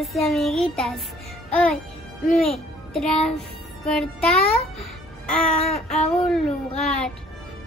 amiguitas. Hoy me he transportado a, a un lugar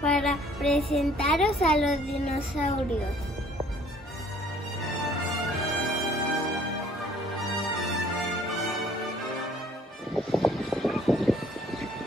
para presentaros a los dinosaurios.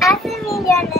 Hace millones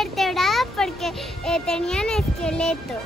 Eran vertebradas porque eh, tenían esqueleto.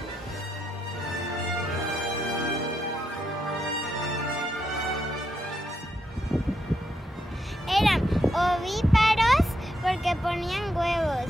Eran ovíparos porque ponían huevos.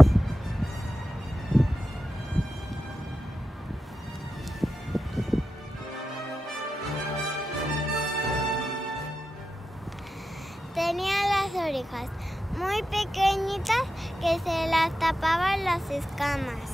Tenían las orejas muy pequeñitas que se las tapaban las escamas.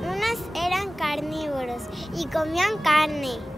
Unos eran carnívoros y comían carne.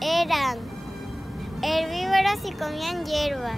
Eran herbívoros y comían hierba.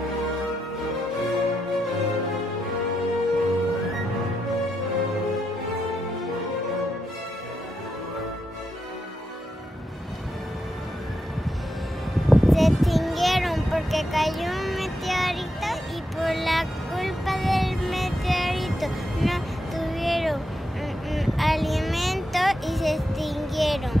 Se extinguieron porque cayó un meteorito por la culpa del meteorito no tuvieron mm, mm, alimento y se extinguieron.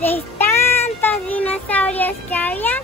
De tantos dinosaurios que había,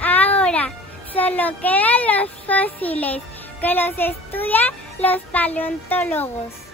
ahora solo quedan los fósiles que los estudian los paleontólogos.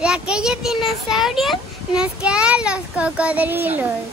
De aquellos dinosaurios nos quedan los cocodrilos.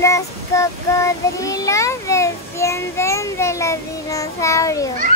Los cocodrilos descienden de los dinosaurios.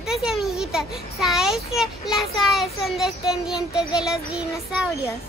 Amiguitos y amiguitas, ¿sabes que las aves son descendientes de los dinosaurios?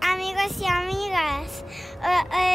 amigos y amigas,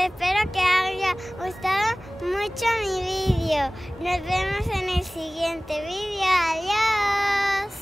espero que haya gustado mucho mi vídeo. Nos vemos en el siguiente vídeo. Adiós.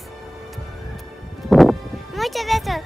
Muchos besos.